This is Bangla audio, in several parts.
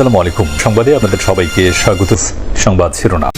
আসসালামু আলাইকুম। সংবাদে আপনাদের সবাইকে স্বাগত। সংবাদ শিরোনাম।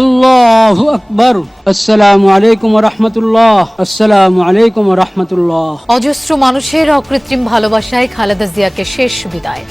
আল্লাহু আকবর। আসসালামু আলাইকুম রহমতুল্লাহ। আসসালামু আলাইকুম রহমতুল্লাহ। অজস্র মানুষের অকৃত্রিম ভালোবাসায় খালেদা জিয়াকে শেষ বিদায়।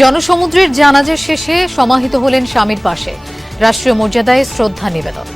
জনসমুদ্রের জানাজা শেষে সমাহিত হলেন স্বামীর পাশে। রাষ্ট্রীয় মর্যাদায় শ্রদ্ধা নিবেদন।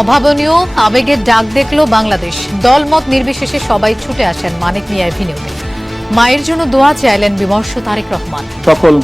অভাবনীয় আবেগের ডাক দেখল বাংলাদেশ। দলমত নির্বিশেষে সবাই ছুটে আসেন মানিক মিয়া এভিনিউতে মায়ের জন্য দোয়া চাইলেন বিমর্ষ তারেক রহমান। সকল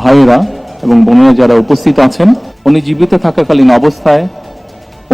ভাইয়েরা এবং বোনেরা যারা উপস্থিত আছেন উনি জীবিত থাকাকালীন অবস্থায়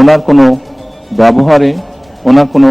ওনার কোনো ব্যবহারে ওনার কোনো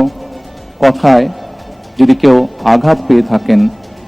কথায় যদি কেউ আঘাত পেয়ে থাকেন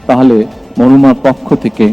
তাহলে মরুমার পক্ষ থেকে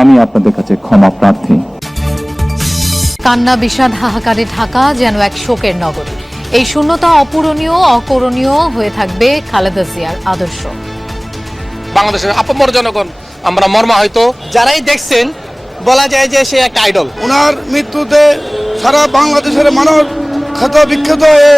আমি আপনাদের কাছে ক্ষমা প্রার্থী। কান্না বিষাদ হাহাকারে ঢাকা যেন এক শোকের নগরী। এই শূন্যতা অপূরণীয় অকরণীয় হয়ে থাকবে খালেদা জিয়ার আদর্শ। বাংলাদেশের আপামর জনগণ আমরা মর্মা হয়তো যারাই দেখছেন বলা যায় যে সে একটা আইডল ওনার মৃত্যুতে সারা বাংলাদেশের মানুষ ক্ষত বিক্ষত হয়ে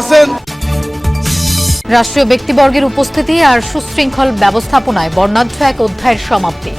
আছেন। রাষ্ট্রীয় ব্যক্তিবর্গের উপস্থিতি আর সুশৃঙ্খল ব্যবস্থাপনায় বর্ণাঢ্য এক অধ্যায়ের সমাপ্তি।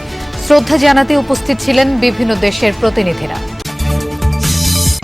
শ্রদ্ধা জানাতে উপস্থিত ছিলেন বিভিন্ন দেশের প্রতিনিধিরা।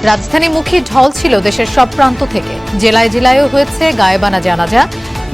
রাজধানীমুখী ঢল ছিল দেশের সব প্রান্ত থেকে। জেলায় জেলায়ও হয়েছে গায়েবানা জানাজা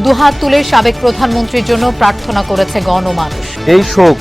দুহাত তুলে সাবেক প্রধানমন্ত্রীর জন্য প্রার্থনা করেছে গণমানুষ এই শোক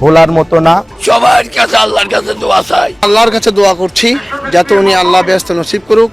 ভোলার মতো না। সবার কাছে আল্লাহর কাছে দোয়া চাই। আল্লাহর কাছে দোয়া করছি যাতে উনি আল্লাহ ব্যস্ত নসিব করুক।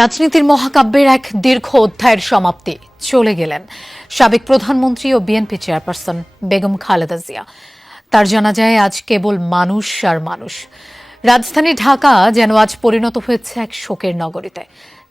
রাজনীতির মহাকাব্যের এক দীর্ঘ অধ্যায়ের সমাপ্তি। চলে গেলেন সাবেক প্রধানমন্ত্রী ও বিএনপি চেয়ারপারসন বেগম খালেদা জিয়া। তার জানা যায় আজ কেবল মানুষ আর মানুষ। রাজধানী ঢাকা যেন আজ পরিণত হয়েছে এক শোকের নগরীতে।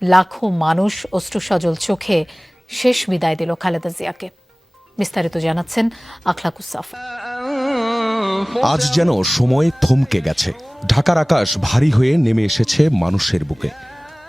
লাখো মানুষ অশ্রুসজল চোখে শেষ বিদায় দিল খালেদা জিয়াকে। বিস্তারিত জানাচ্ছেন আখলাকুসাফ আজ যেন সময় থমকে গেছে। ঢাকার আকাশ ভারী হয়ে নেমে এসেছে মানুষের বুকে।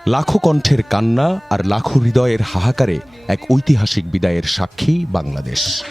লাখো কণ্ঠের কান্না আর লাখো হৃদয়ের হাহাকারে এক ঐতিহাসিক বিদায়ের সাক্ষী বাংলাদেশ।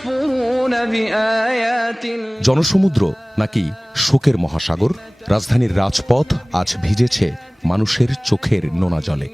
জনসমুদ্র নাকি শোকের মহাসাগর? রাজধানীর রাজপথ আজ ভিজেছে মানুষের চোখের নোনা জলে।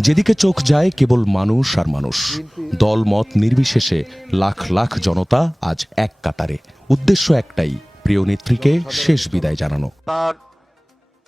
যেদিকে চোখ যায় কেবল মানুষ আর মানুষ। দল মত নির্বিশেষে লাখ লাখ জনতা আজ এক কাতারে। উদ্দেশ্য একটাই প্রিয় নেত্রীকে শেষ বিদায় জানানো। তার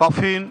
কফিন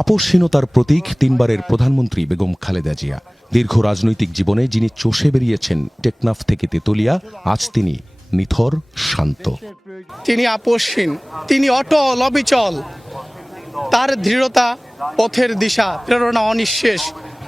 আপোষহীনতার প্রতীক তিনবারের প্রধানমন্ত্রী বেগম খালেদা জিয়া। দীর্ঘ রাজনৈতিক জীবনে যিনি চষে বেরিয়েছেন টেকনাফ থেকে তেতুলিয়া আজ তিনি নিথর শান্ত। তিনি আপোষহীন তিনি অটল অবিচল। তার দৃঢ়তা পথের দিশা প্রেরণা অনিঃশেষ।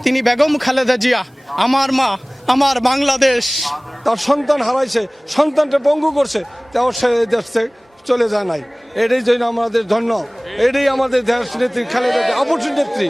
তিনি বেগম খালেদা জিয়া আমার মা আমার বাংলাদেশ। তার সন্তান হারাইছে সন্তানটা পঙ্গু করছে তাও সে দেশ থেকে চলে যায় নাই। এটাই জন্য আমাদের ধন্য। এটাই আমাদের দেশ নেত্রী খালেদা অপরচুন নেত্রী।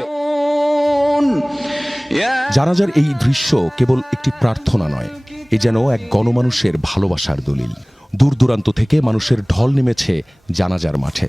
জানাজার এই দৃশ্য কেবল একটি প্রার্থনা নয়, এ যেন এক গণমানুষের ভালোবাসার দলিল। দূর দূরান্ত থেকে মানুষের ঢল নেমেছে জানাজার মাঠে।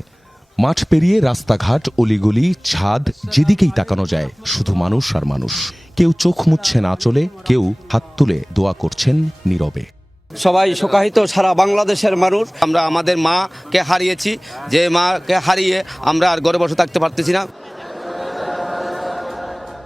মাঠ পেরিয়ে রাস্তাঘাট, অলিগলি, ছাদ, যেদিকেই তাকানো যায়, শুধু মানুষ আর মানুষ। কেউ চোখ মুচ্ছে না চলে, কেউ হাত তুলে দোয়া করছেন নীরবে। সবাই শোকাহিত, সারা বাংলাদেশের মানুষ। আমরা আমাদের মাকে হারিয়েছি। যে মাকে হারিয়ে আমরা আর ঘরে বসে থাকতে পারতেছি না।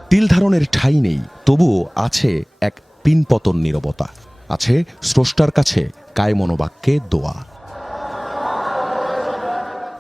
তিল ধারণের ঠাঁই নেই, তবুও আছে এক পিনপতন নীরবতা। আছে স্রষ্টার কাছে কায়মনোবাক্যে দোয়া।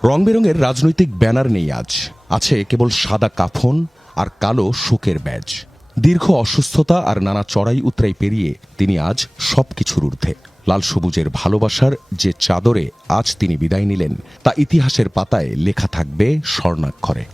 রং বেরঙের রাজনৈতিক ব্যানার নেই আজ। আছে কেবল সাদা কাফন আর কালো শোকের ব্যাজ। দীর্ঘ অসুস্থতা আর নানা চড়াই উতরাই পেরিয়ে তিনি আজ সব কিছুর ঊর্ধ্বে। লাল সবুজের ভালোবাসার যে চাদরে আজ তিনি বিদায় নিলেন, তা ইতিহাসের পাতায় লেখা থাকবে স্বর্ণাক্ষরে।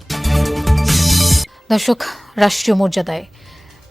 দর্শক, রাষ্ট্রীয় মর্যাদায়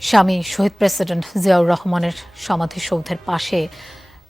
স্বামী শহীদ প্রেসিডেন্ট জিয়াউর রহমানের সমাধিসৌধের পাশে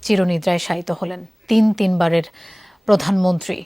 চিরনিদ্রায় শায়িত হলেন তিন তিনবারের প্রধানমন্ত্রী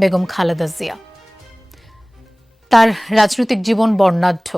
বেগম খালেদা জিয়া। তার রাজনৈতিক জীবন বর্ণাঢ্য।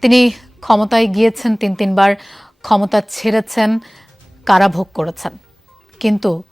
তিনি ক্ষমতায় গিয়েছেন, তিন তিনবার ক্ষমতা ছেড়েছেন, কারাভোগ করেছেন। কিন্তু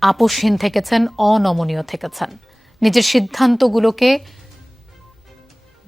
আপোষহীন থেকেছেন, অনমনীয় থেকেছেন। নিজের সিদ্ধান্তগুলোকে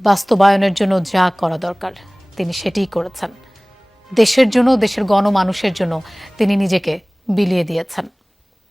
বাস্তবায়নের জন্য যা করা দরকার, তিনি সেটিই করেছেন। দেশের জন্য, দেশের গণমানুষের জন্য তিনি নিজেকে বিলিয়ে দিয়েছেন।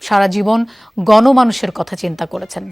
সারা জীবন গণমানুষের কথা চিন্তা করেছেন।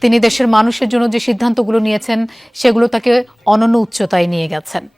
তিনি দেশের মানুষের জন্য যে সিদ্ধান্তগুলো নিয়েছেন, সেগুলো তাকে অনন্য উচ্চতায় নিয়ে গেছেন।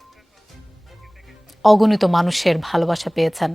অগণিত মানুষের ভালোবাসা পেয়েছেন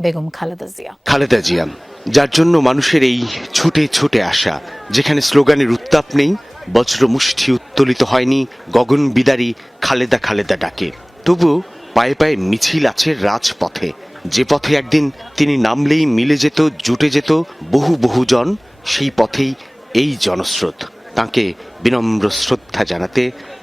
বেগম খালেদা জিয়া। খালেদা জিয়া, যার জন্য মানুষের এই ছুটে ছুটে আসা, যেখানে স্লোগানের উত্তাপ নেই, বজ্রমুষ্টি উত্তোলিত হয়নি গগন বিদারী খালেদা খালেদা ডাকে। তবু পায়ে পায়ে মিছিল আছে রাজপথে। যে পথে একদিন তিনি নামলেই মিলে যেত, জুটে যেত বহু বহুজন, সেই পথেই এই জনস্রোত, তাকে বিনম্র শ্রদ্ধা জানাতে,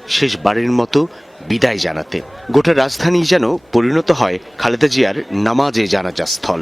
শেষবারের মতো বিদায় জানাতে। গোটা রাজধানী যেন পরিণত হয় খালেদা জিয়ার নামাজে জানাজা স্থল।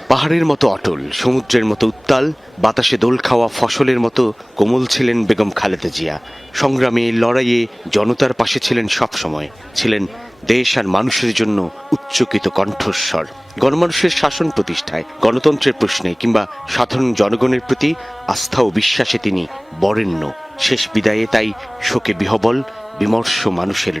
পাহাড়ের মতো অটল, সমুদ্রের মতো উত্তাল, বাতাসে দোল খাওয়া ফসলের মতো কোমল ছিলেন বেগম খালেদা জিয়া। সংগ্রামে লড়াইয়ে জনতার পাশে ছিলেন সব সময় ছিলেন দেশ আর মানুষের জন্য উচ্চকিত কণ্ঠস্বর। গণমানুষের শাসন প্রতিষ্ঠায়, গণতন্ত্রের প্রশ্নে কিংবা সাধারণ জনগণের প্রতি আস্থা ও বিশ্বাসে তিনি বরেণ্য। শেষ বিদায়ে তাই শোকে বিহবল, বিমর্ষ মানুষের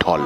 ঢল।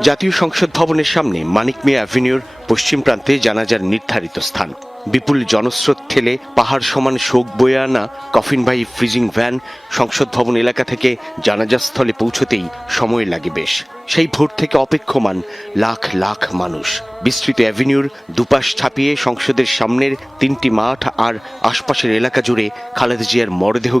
জাতীয় সংসদ ভবনের সামনে মানিক মিয়া অ্যাভিনিউর পশ্চিম প্রান্তে জানাজার নির্ধারিত স্থান। বিপুল জনস্রোত ঠেলে পাহাড় সমান শোক বয়ে আনা কফিন কফিনবাহী ফ্রিজিং ভ্যান সংসদ ভবন এলাকা থেকে জানাজাস্থলে পৌঁছতেই সময় লাগে বেশ। সেই ভোর থেকে অপেক্ষমান লাখ লাখ মানুষ। বিস্তৃত অ্যাভিনিউর দুপাশ ছাপিয়ে সংসদের সামনের তিনটি মাঠ আর আশপাশের এলাকা জুড়ে খালেদা জিয়ার মরদেহ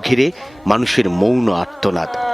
ঘিরে মানুষের মৌন আর্তনাদ।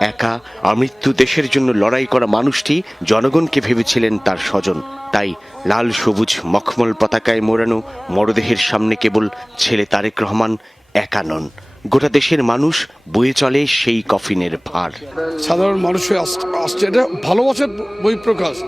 একা আমৃত্যু দেশের জন্য লড়াই করা মানুষটি জনগণকে ভেবেছিলেন তার স্বজন। তাই লাল সবুজ মখমল পতাকায় মোড়ানো মরদেহের সামনে কেবল ছেলে তারেক রহমান একা নন। গোটা দেশের মানুষ বয়ে চলে সেই কফিনের ভার সাধারণ মানুষের আস- আসছে এটা ভালোবাসার বহিঃপ্রকাশ।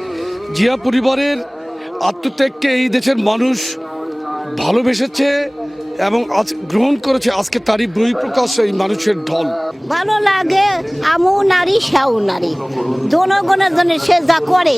জিয়া পরিবারের আত্মত্যাগকে এই দেশের মানুষ ভালোবেসেছে এবং আজ গ্রহণ করেছে আজকে তারই বহিঃপ্রকাশ এই মানুষের ঢল। ভালো লাগে আমু নারী সেও নারী। জনগণের জন্য সে যা করে।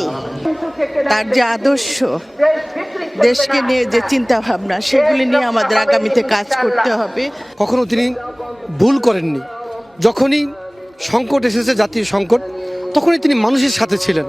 তার যে আদর্শ দেশকে নিয়ে যে চিন্তা ভাবনা সেগুলি নিয়ে আমাদের আগামীতে কাজ করতে হবে। কখনো তিনি ভুল করেননি। যখনই সংকট এসেছে জাতীয় সংকট তখনই তিনি মানুষের সাথে ছিলেন।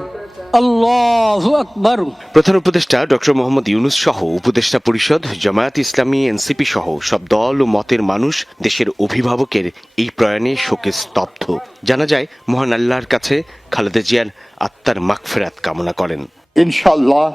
আকবার। প্রধান উপদেষ্টা ডক্টর মোহাম্মদ ইউনুস সহ উপদেষ্টা পরিষদ জামায়াত ইসলামী এনসিপি সহ সব দল ও মতের মানুষ দেশের অভিভাবকের এই প্রয়াণে শোকে স্তব্ধ। জানা যায় মহান আল্লাহর কাছে খালেদা জিয়ার আত্মার মাগফেরাত কামনা করেন। ইনশাল্লাহ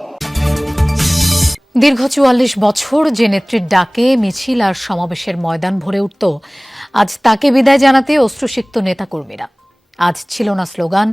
দীর্ঘ চুয়াল্লিশ বছর যে নেত্রীর ডাকে মিছিল আর সমাবেশের ময়দান ভরে উঠত আজ তাকে বিদায় জানাতে অশ্রুসিক্ত নেতাকর্মীরা। আজ ছিল না স্লোগান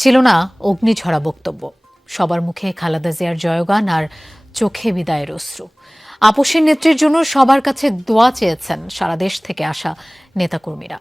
ছিল না অগ্নিঝরা বক্তব্য। সবার মুখে খালেদা জিয়ার জয়গান আর চোখে বিদায়ের অশ্রু। আপোষের নেত্রীর জন্য সবার কাছে দোয়া চেয়েছেন সারা দেশ থেকে আসা নেতাকর্মীরা।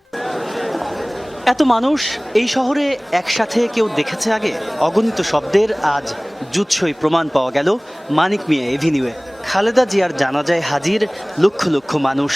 এত মানুষ এই শহরে একসাথে কেউ দেখেছে আগে? অগণিত শব্দের আজ জুৎসই প্রমাণ পাওয়া গেল মানিক মিয়া এভিনিউয়ে। খালেদা জিয়ার জানাজায় হাজির লক্ষ লক্ষ মানুষ।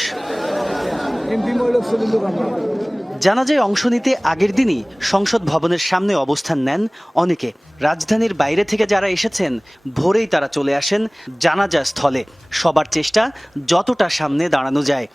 জানাজায় অংশ নিতে আগের দিনই সংসদ ভবনের সামনে অবস্থান নেন অনেকে। রাজধানীর বাইরে থেকে যারা এসেছেন, ভোরেই তারা চলে আসেন জানাজা স্থলে। সবার চেষ্টা যতটা সামনে দাঁড়ানো যায়।